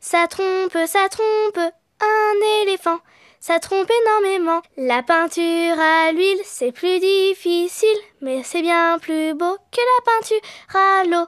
ça trompe, ça trompe, un éléphant. Ça trompe énormément. La peinture à l'huile, c'est plus difficile, mais c'est bien plus beau que la peinture à l'eau.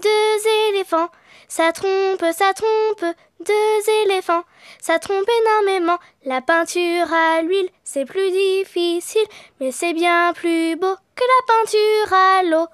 Deux éléphants, ça trompe, ça trompe, deux éléphants, ça trompe énormément. La peinture à l'huile, c'est plus difficile, mais c'est bien plus beau que la peinture à l'eau.